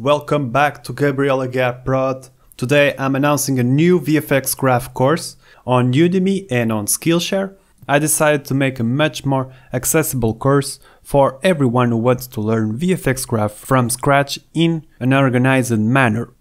Welcome back to Gabriel Aguiar Prod. Today I'm announcing a new VFX Graph course on Udemy and on Skillshare. I decided to make a much more accessible course for everyone who wants to learn VFX Graph from scratch in an organized manner.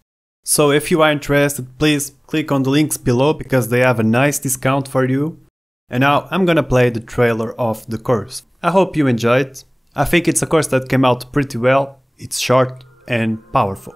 So if you are interested, please click on the links below because they have a nice discount for you. And now I'm gonna play the trailer of the course. I hope you enjoy it. I think it's a course that came out pretty well. It's short and powerful.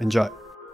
Enjoy.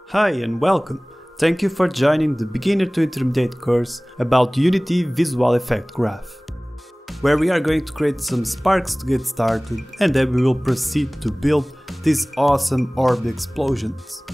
Hi and welcome. Thank you for joining the beginner to intermediate course about Unity Visual Effect Graph, where we are going to create some sparks to get started and then we will proceed to build these awesome orb explosions.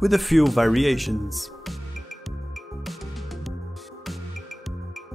With a few variations.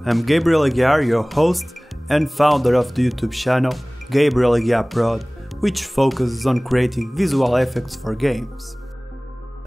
I'm Gabriel Aguiar, your host and founder of the YouTube channel Gabriel Aguiar which focuses on creating visual effects for games.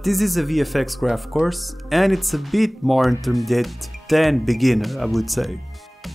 This is a VFX graph course and it's a bit more intermediate than beginner, I would say.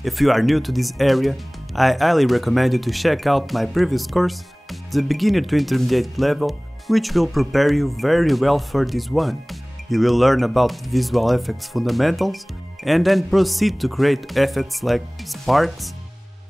If you are new to this area, I highly recommend you to check out my previous course, the beginner to intermediate level, which will prepare you very well for this one. You will learn about visual effects fundamentals and then proceed to create effects like sparks,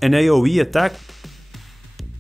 an AoE attack,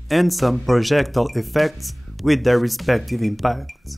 and some projectile effects with their respective impacts.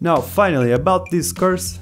Now finally about this course,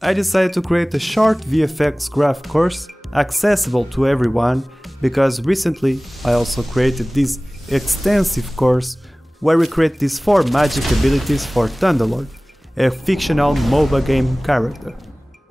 I decided to create a short VFX graph course accessible to everyone because recently I also created this extensive course where we create these 4 magic abilities for Thunderlord, a fictional MOBA game character.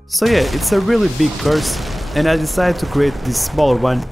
So yeah, it's a really big course and I decided to create this smaller one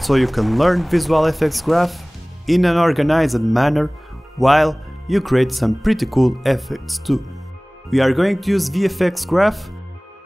so you can learn visual effects graph in an organized manner while you create some pretty cool effects too. We are going to use VFX graph,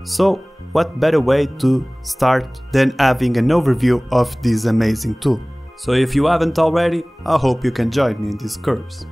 so what better way to start than having an overview of this amazing tool. So if you haven't already, I hope you can join me in this course.